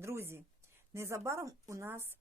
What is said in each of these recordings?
Друзі, незабаром у нас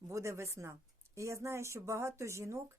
буде весна. І я знаю, що багато жінок,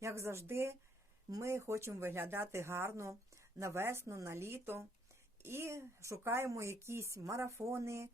як завжди, ми хочемо виглядати гарно на весну, на літо. І шукаємо якісь марафони,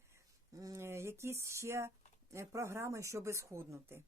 якісь ще е, програми, щоб схуднути.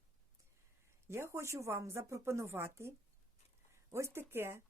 Я хочу вам запропонувати ось таке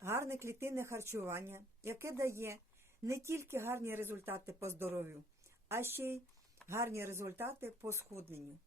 гарне клітинне харчування, яке дає не тільки гарні результати по здоров'ю, а ще й гарні результати по схудненню.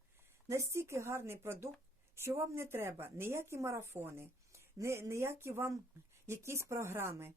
Настільки гарний продукт, що вам не треба ніякі марафони, ніякі вам якісь програми.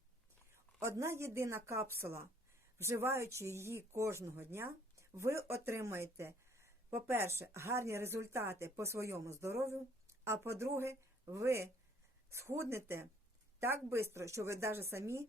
Одна єдина капсула, вживаючи її кожного дня, ви отримаєте, по-перше, гарні результати по своєму здоров'ю, а по-друге, ви схуднете так швидко, що ви навіть самі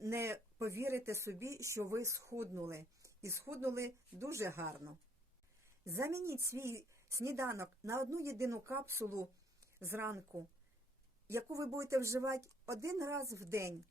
не повірите собі, що ви схуднули. І схуднули дуже гарно. Замініть свій сніданок на одну єдину капсулу зранку, яку ви будете вживати один раз в день,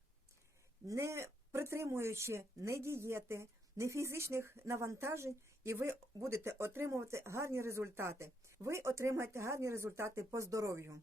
не притримуючи ні дієти, ні фізичних навантажень, і ви будете отримувати гарні результати. Ви отримаєте гарні результати по здоров'ю.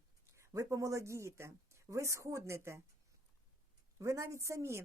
Ви помолодієте, ви схуднете. Ви навіть самі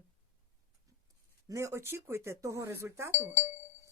не очікуйте того результату,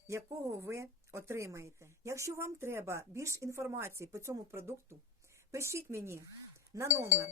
якого ви отримаєте. Якщо вам треба більш інформації по цьому продукту, пишіть мені на номер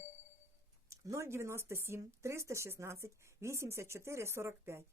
097 316 84 45.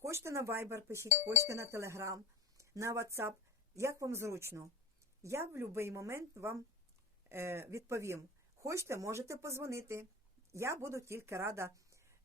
Хочете на Viber пишіть, хочете на Telegram, на WhatsApp, як вам зручно. Я в будь-який момент вам е, відповім. Хочете, можете позвонити. Я буду тільки рада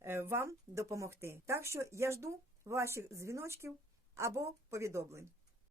вам допомогти. Так що я жду ваших дзвіночків або повідомлень.